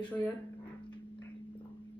І що є?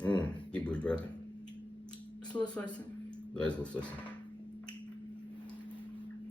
Ммм, і будеш брати. З лососем. Давай з лососем.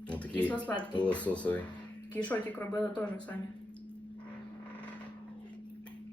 Ось такий Кисло-сладкий. лососовий. Кішотик робили теж самі.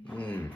Ммм.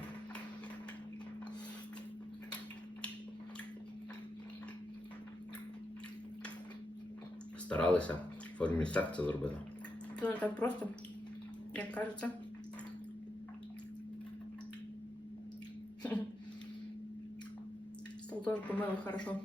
Старалися в формі серця зробити. Це не так просто, як кажеться. Стол теж помили хорошо.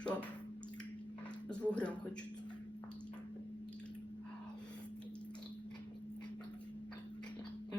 Що? З вугрем хочуть.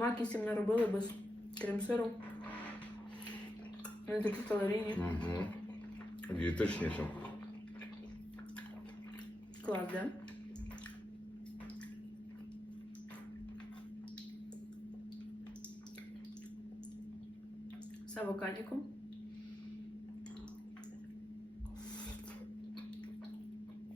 Маки сім не робили без крем-сиру. Вони такі калорійні. Угу. Дієтичніше. Клас, да? З авокадиком.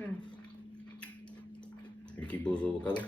М, Який був з авокадо?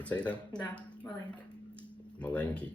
Оцей так? Да, маленький. Маленький.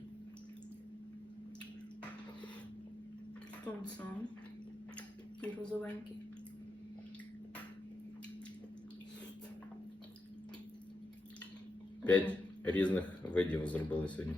Тунцом. І розовенький. П'ять різних видів зробили сьогодні.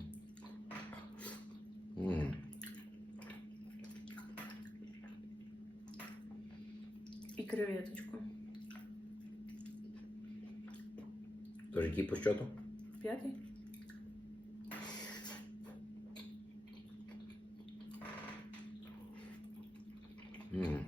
Ммм. І креветочку. Тож який по щоту? П'ятий? Ммм.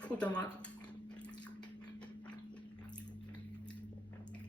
Фу, томат.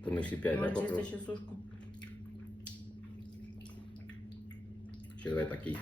То ми ще п'ять, да, Можна попробуємо? з'їсти ще сушку. Чи давай такий.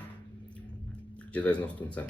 Чи дай знов з тунцем.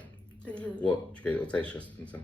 О, чекай, оцей ще з тунцем.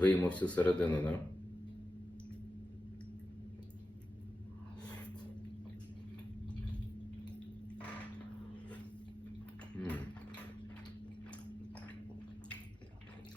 Виїмо всю середину, да?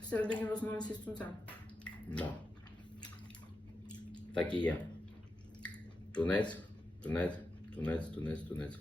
Всередині всі з тунцем. Да. Так і є. Тунець, тунець, тунець, тунець, тунець.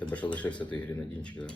Тебе ще лишився той грінадінчик, да?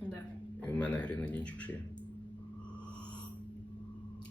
Да. І в мене грінадінчик ще є.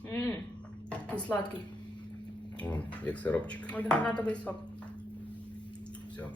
Ммм, сладкий. О, як сиропчик. От гранатовий сок.